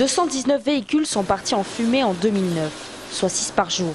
219 véhicules sont partis en fumée en 2009, soit 6 par jour.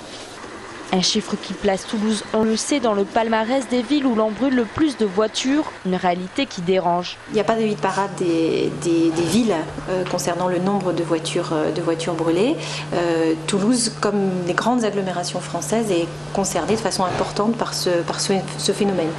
Un chiffre qui place Toulouse, on le sait, dans le palmarès des villes où l'on brûle le plus de voitures, une réalité qui dérange. Il n'y a pas de vide parade des, villes euh, concernant le nombre de voitures, euh, de voitures brûlées. Euh, Toulouse, comme les grandes agglomérations françaises, est concernée de façon importante par ce, par ce, ce phénomène.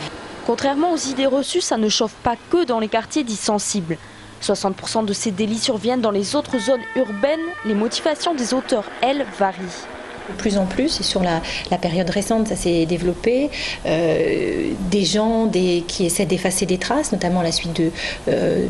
Contrairement aux idées reçues, ça ne chauffe pas que dans les quartiers dits sensibles. 60% de ces délits surviennent dans les autres zones urbaines. Les motivations des auteurs, elles, varient. De plus en plus, et sur la, période récente, ça s'est développé, euh, des gens qui essaient d'effacer des traces, notamment à la suite de, euh,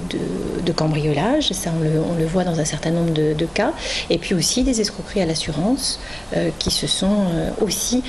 de, cambriolage, ça on le, on le, voit dans un certain nombre de, cas, et puis aussi des escroqueries à l'assurance euh, qui se sont aussi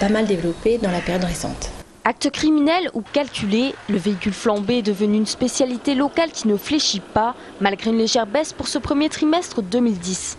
pas mal développées dans la période récente. Acte criminel ou calculé, le véhicule flambé est devenu une spécialité locale qui ne fléchit pas, malgré une légère baisse pour ce premier trimestre 2010.